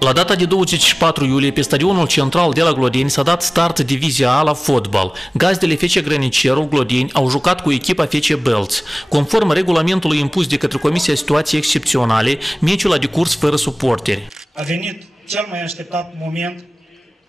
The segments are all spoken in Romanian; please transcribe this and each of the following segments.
La data de 24 iulie, pe stadionul central de la Glodeni s-a dat start divizia A la fotbal. Gazdele FC Grănicerul Glodeni au jucat cu echipa FC Belți. Conform regulamentului impus de către Comisia Situații Excepționale, meciul a decurs fără suporteri. A venit cel mai așteptat moment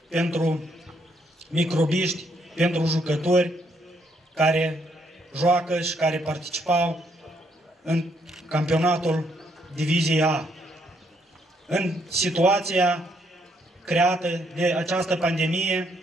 pentru microbiști, pentru jucători care joacă și care participau în campionatul Diviziei A. În situația creată de această pandemie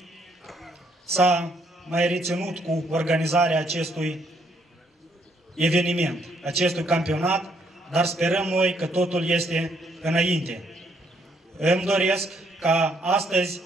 s-a mai reținut cu organizarea acestui eveniment, acestui campionat, dar sperăm noi că totul este înainte. Îmi doresc ca astăzi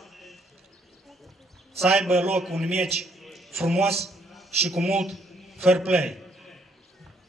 să aibă loc un meci frumos și cu mult fair play.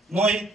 Noi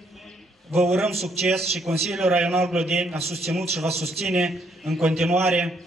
vă urăm succes și Consiliul Raional Glodeni a susținut și va susține în continuare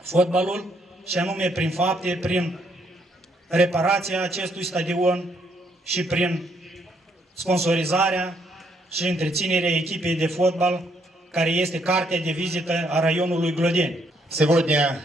fotbalul și anume prin fapte, prin reparația acestui stadion și prin sponsorizarea și întreținerea echipei de fotbal care este cartea de vizită a raionului Glodeni. Сегодня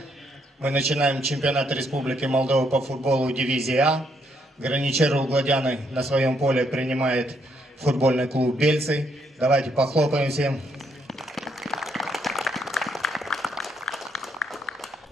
мы начинаем чемпионат Республики Молдова по футболу дивизии А. Граничеру Гладяны на своем поле принимает футбольный клуб «Бельцы». Давайте похлопаем всем.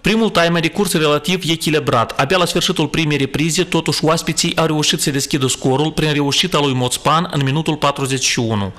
Primul time a decurs relativ echilibrat. Abia la sfârșitul primei reprize, totuși oaspeții au reușit să deschidă scorul prin reușita lui Moțpan în minutul 41.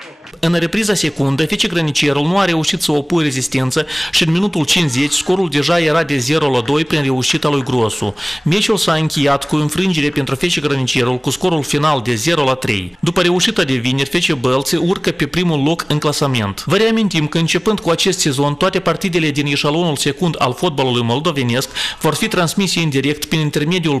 În repriza secundă, Fece Grănicerul nu a reușit să opui rezistență și în minutul 50 scorul deja era de 0 la 2 prin reușita lui Grosu. Meciul s-a încheiat cu înfrângere pentru Fece Grănicerul cu scorul final de 0 la 3. După reușita de vineri, Fece Bălți urcă pe primul loc în clasament. Vă reamintim că începând cu acest sezon, toate partidele din eșalonul secund al fotbalului moldovenesc vor fi transmise în direct prin intermediul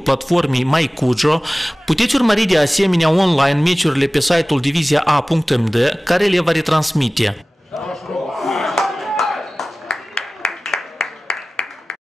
platformei MyCujo. Puteți urmări de asemenea online meciurile pe site-ul divizia A.md, care или в ретрансмите.